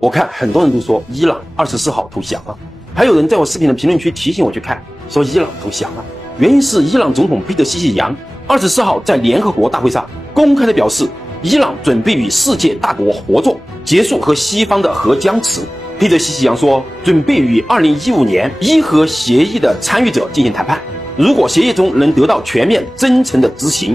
我看很多人都说伊朗二十四号投降了，还有人在我视频的评论区提醒我去看，说伊朗投降了。原因是伊朗总统佩德西西扬二十四号在联合国大会上公开的表示，伊朗准备与世界大国合作，结束和西方的核僵持。佩德西西扬说，准备与二零一五年伊核协议的参与者进行谈判。如果协议中能得到全面真诚的执行，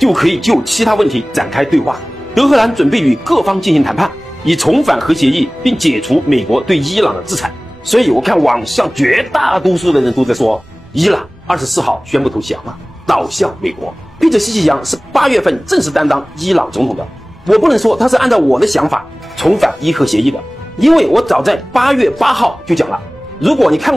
就可以就其他问题展开对话。德黑兰准备与各方进行谈判。以重返核协议，并解除美国对伊朗的制裁。所以，我看网上绝大多数的人都在说，伊朗二十四号宣布投降了，倒向美国。佩特西西扬是八月份正式担当伊朗总统的。我不能说他是按照我的想法重返伊核协议的，因为我早在八月八号就讲了。如果你看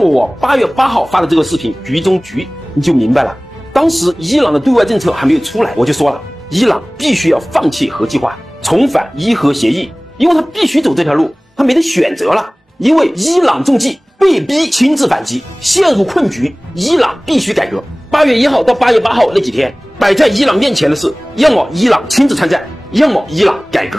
过我八月八号发的这个视频《局中局》，你就明白了。当时伊朗的对外政策还没有出来，我就说了，伊朗必须要放弃核计划，重返伊核协议。因为他必须走这条路，他没得选择了。因为伊朗中计，被逼亲自反击，陷入困局，伊朗必须改革。八月一号到八月八号那几天，摆在伊朗面前的是，要么伊朗亲自参战，要么伊朗改革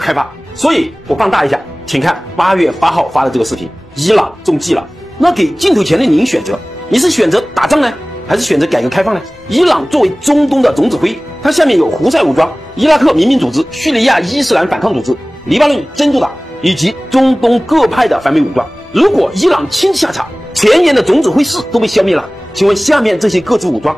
开放。所以我放大一下，请看八月八号发的这个视频：伊朗中计了。那给镜头前的您选择，你是选择打仗呢，还是选择改革开放呢？伊朗作为中东的总指挥，它下面有胡塞武装、伊拉克民兵组织、叙利亚伊斯兰反抗组织。黎巴嫩真主党以及中东各派的反美武装，如果伊朗亲自下场，前沿的总指挥室都被消灭了，请问下面这些各自武装，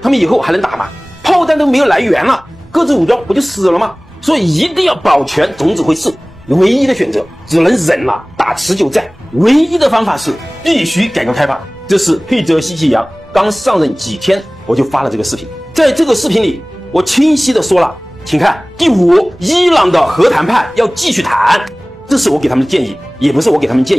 他们以后还能打吗？炮弹都没有来源了，各自武装不就死了吗？所以一定要保全总指挥室，唯一的选择只能忍了，打持久战。唯一的方法是必须改革开放。这是佩泽西西扬刚上任几天，我就发了这个视频，在这个视频里，我清晰的说了。请看第五，伊朗的核谈判要继续谈，这是我给他们的建议，也不是我给他们建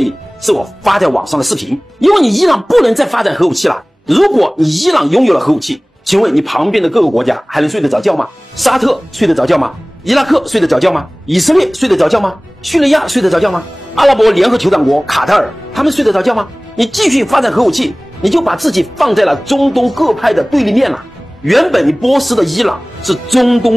议，是我发在网上的视频。因为你伊朗不能再发展核武器了，如果你伊朗拥有了核武器，请问你旁边的各个国家还能睡得着觉吗？沙特睡得着觉吗？伊拉克睡得着觉吗？以色列睡得着觉吗？叙利亚睡得着觉吗？阿拉伯联合酋长国卡塔尔他们睡得着觉吗？你继续发展核武器，你就把自己放在了中东各派的对立面了。原本你波斯的伊朗是中东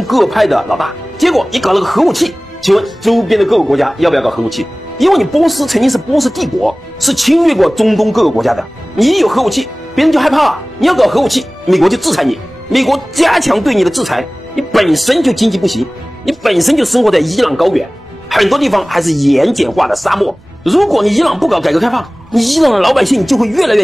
各派的老大，结果你搞了个核武器，请问周边的各个国家要不要搞核武器？因为你波斯曾经是波斯帝国，是侵略过中东各个国家的，你一有核武器，别人就害怕。你要搞核武器，美国就制裁你，美国加强对你的制裁，你本身就经济不行，你本身就生活在伊朗高原，很多地方还是盐碱化的沙漠。如果你伊朗不搞改革开放，你伊朗的老百姓就会越来越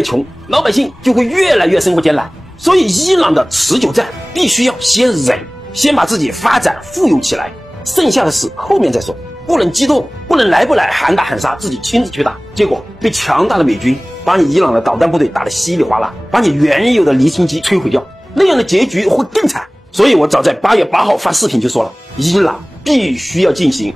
穷，老百姓就会越来越生活艰难。所以，伊朗的持久战必须要先忍，先把自己发展富有起来，剩下的事后面再说。不能激动，不能来不来喊打喊杀，自己亲自去打，结果被强大的美军把你伊朗的导弹部队打得稀里哗啦，把你原有的离心机摧毁掉，那样的结局会更惨。所以我早在八月八号发视频就说了，伊朗必须要进行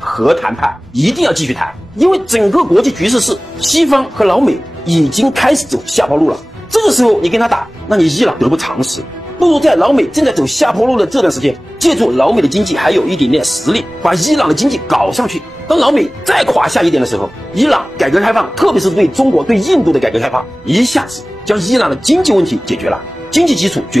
核谈判，一定要继续谈，因为整个国际局势是西方和老美已经开始走下坡路了。这个时候你跟他打，那你伊朗得不偿失。不如在老美正在走下坡路的这段时间，借助老美的经济还有一点点实力，把伊朗的经济搞上去。当老美再垮下一点的时候，伊朗改革开放，特别是对中国、对印度的改革开放，一下子将伊朗的经济问题解决了。经济基础决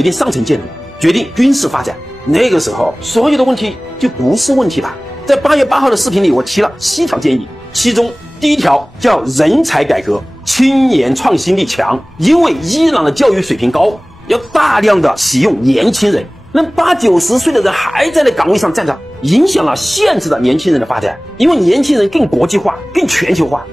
定上层建筑，决定军事发展。那个时候，所有的问题就不是问题了。在八月八号的视频里，我提了七条建议，其中第一条叫人才改革。青年创新力强，因为伊朗的教育水平高，要大量的启用年轻人。那八九十岁的人还在那岗位上站着，影响了、限制了年轻人的发展。因为年轻人更国际化、更全球化，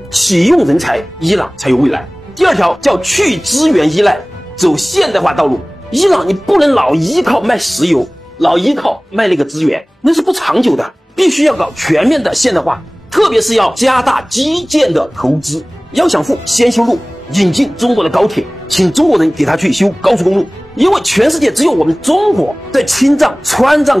启用人才，伊朗才有未来。第二条叫去资源依赖，走现代化道路。伊朗你不能老依靠卖石油，老依靠卖那个资源，那是不长久的。必须要搞全面的现代化，特别是要加大基建的投资。要想富，先修路，引进中国的高铁，请中国人给他去修高速公路，因为全世界只有我们中国在青藏、川藏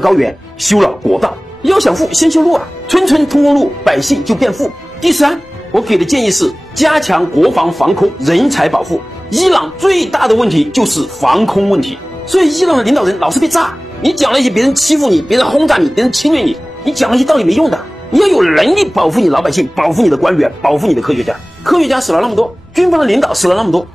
高原修了国道。要想富，先修路啊，村村通公路，百姓就变富。第三，我给的建议是加强国防防空人才保护。伊朗最大的问题就是防空问题，所以伊朗的领导人老是被炸。你讲那些别人欺负你、别人轰炸你、别人侵略你，你讲那些道理没用的。你要有能力保护你老百姓，保护你的官员，保护你的科学家。科学家死了那么多，军方的领导死了那么多，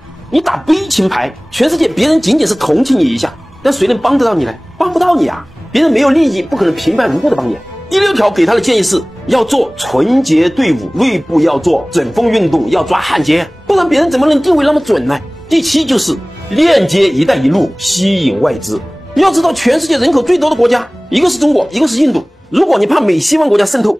你打悲情牌，全世界别人仅仅是同情你一下，但谁能帮得到你呢？帮不到你啊！别人没有利益，不可能平白无故的帮你。第六条给他的建议是要做纯洁队伍，内部要做整风运动，要抓汉奸，不然别人怎么能定位那么准呢？第七就是链接“一带一路”，吸引外资。要知道，全世界人口最多的国家，一个是中国，一个是印度。如果你怕美西方国家渗透，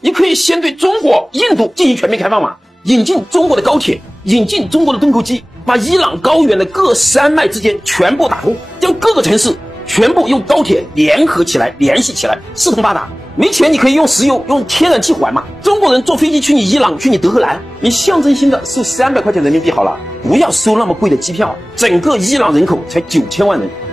你可以先对中国、印度进行全面开放嘛，引进中国的高铁，引进中国的盾构机，把伊朗高原的各山脉之间全部打通，将各个城市全部用高铁联合起来，联系起来，四通八达。没钱你可以用石油、用天然气还嘛。中国人坐飞机去你伊朗、去你德黑兰，你象征性的收三百块钱人民币好了，不要收那么贵的机票。整个伊朗人口才九千万人，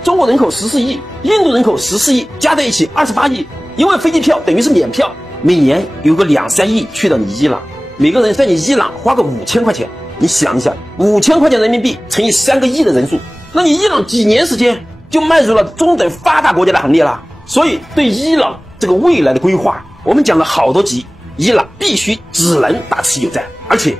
中国人口十四亿，印度人口十四亿，加在一起二十八亿，因为飞机票等于是免票，每年有个两三亿去到你伊朗，每个人在你伊朗花个五千块钱，你想一想，五千块钱人民币乘以三个亿的人数，那你伊朗几年时间就迈入了中等发达国家的行列了。所以对伊朗。这个未来的规划，我们讲了好多集。伊朗必须只能打持久战，而且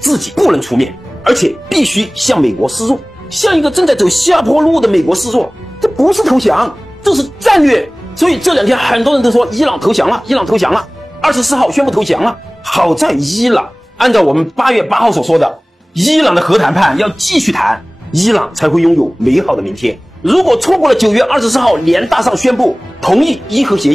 自己不能出面，而且必须向美国示弱，向一个正在走下坡路的美国示弱。这不是投降，这是战略。所以这两天很多人都说伊朗投降了，伊朗投降了。二十四号宣布投降了。好在伊朗按照我们八月八号所说的，伊朗的核谈判要继续谈，伊朗才会拥有美好的明天。如果错过了九月二十四号联大上宣布同意伊核协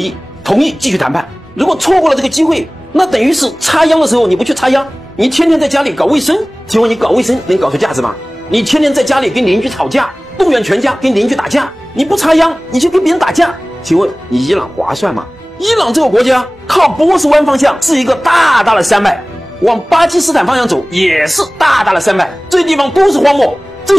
议。同意继续谈判。如果错过了这个机会，那等于是插秧的时候你不去插秧，你天天在家里搞卫生。请问你搞卫生能搞出价值吗？你天天在家里跟邻居吵架，动员全家跟邻居打架，你不插秧，你去跟别人打架。请问你伊朗划算吗？伊朗这个国家靠波斯湾方向是一个大大的山脉，往巴基斯坦方向走也是大大的山脉，这些地方都是荒漠。这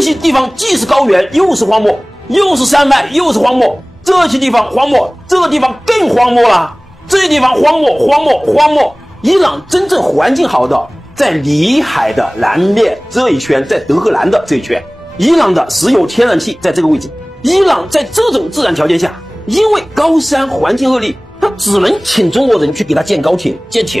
些地方既是高原，又是荒漠，又是山脉，又是荒漠。这些地方荒漠，这个地方更荒漠了。这些地方荒漠，荒漠，荒漠。伊朗真正环境好的，在里海的南面这一圈，在德黑兰的这一圈。伊朗的石油、天然气在这个位置。伊朗在这种自然条件下，因为高山环境恶劣，他只能请中国人去给他建高铁、建铁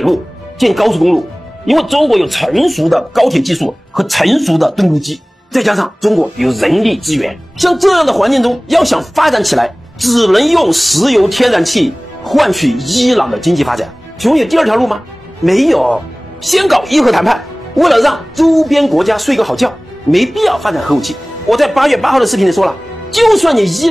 路、建高速公路。因为中国有成熟的高铁技术和成熟的盾构机，再加上中国有人力资源，像这样的环境中，要想发展起来。只能用石油、天然气换取伊朗的经济发展。请问有第二条路吗？没有。先搞伊核谈判，为了让周边国家睡个好觉，没必要发展核武器。我在八月八号的视频里说了，就算你伊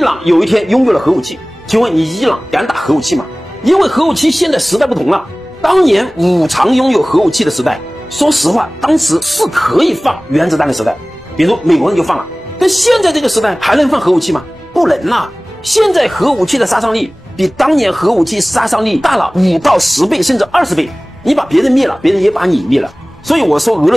朗有一天拥有了核武器，请问你伊朗敢打核武器吗？因为核武器现在时代不同了。当年五常拥有核武器的时代，说实话，当时是可以放原子弹的时代，比如美国人就放了。但现在这个时代还能放核武器吗？不能了。现在核武器的杀伤力比当年核武器杀伤力大了五到十倍，甚至二十倍。你把别人灭了，别人也把你灭了。所以我说，俄罗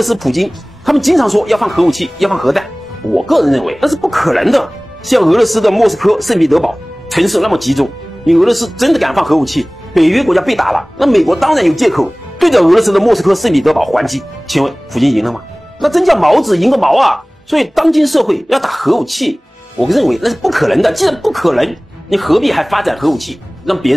斯普京他们经常说要放核武器，要放核弹。我个人认为那是不可能的。像俄罗斯的莫斯科、圣彼得堡城市那么集中，你俄罗斯真的敢放核武器，北约国家被打了，那美国当然有借口对着俄罗斯的莫斯科、圣彼得堡还击。请问普京赢了吗？那真叫毛子赢个毛啊！所以当今社会要打核武器。我认为那是不可能的。既然不可能，你何必还发展核武器，让别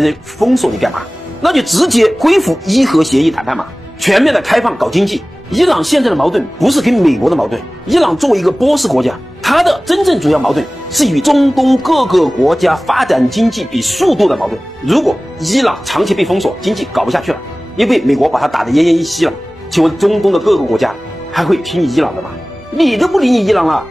人封锁你干嘛？那就直接恢复伊核协议谈判嘛，全面的开放搞经济。伊朗现在的矛盾不是跟美国的矛盾，伊朗作为一个波斯国家，它的真正主要矛盾是与中东各个国家发展经济比速度的矛盾。如果伊朗长期被封锁，经济搞不下去了，又被美国把它打得奄奄一息了，请问中东的各个国家还会听伊朗的吗？理都不理你伊朗了。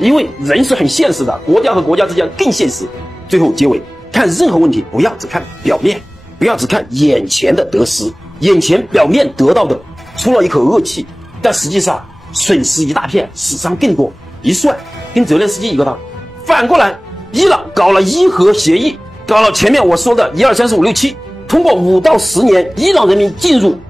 因为人是很现实的，国家和国家之间更现实。最后结尾，看任何问题不要只看表面，不要只看眼前的得失，眼前表面得到的出了一口恶气，但实际上损失一大片，死伤更多。一算，跟泽连斯基一个道理。反过来，伊朗搞了伊核协议，搞了前面我说的一二三四五六七，通过五到十年，伊朗人民进入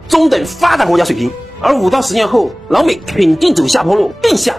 中等发达国家水平，而五到十年后，老美肯定走下坡路，更下。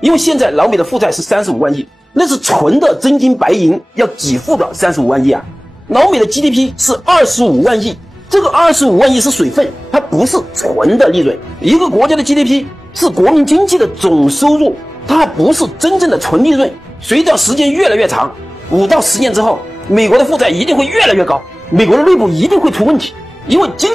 因为现在老美的负债是三十五万亿，那是纯的真金白银要给付的三十五万亿啊。老美的 GDP 是二十五万亿，这个二十五万亿是水分，它不是纯的利润。一个国家的 GDP 是国民经济的总收入，它还不是真正的纯利润。随着时间越来越长，五到十年之后，美国的负债一定会越来越高，美国的内部一定会出问题，因为经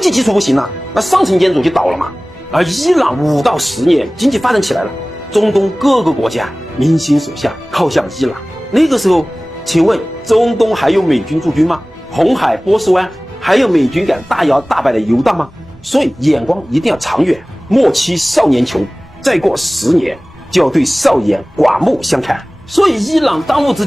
济基础不行了，那上层建筑就倒了嘛。而伊朗五到十年经济发展起来了。中东各个国家民心所向，靠向伊朗。那个时候，请问中东还有美军驻军吗？红海、波斯湾还？有美军敢大摇大摆的游荡吗？所以眼光一定要长远，莫欺少年穷。再过十年，就要对少爷刮目相看。所以伊朗当务之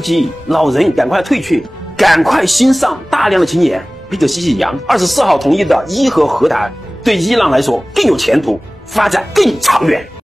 急，老人赶快退去，赶快新上大量的青年。彼得西西扬二十四号同意的伊核和谈，对伊朗来说更有前途，发展更长远。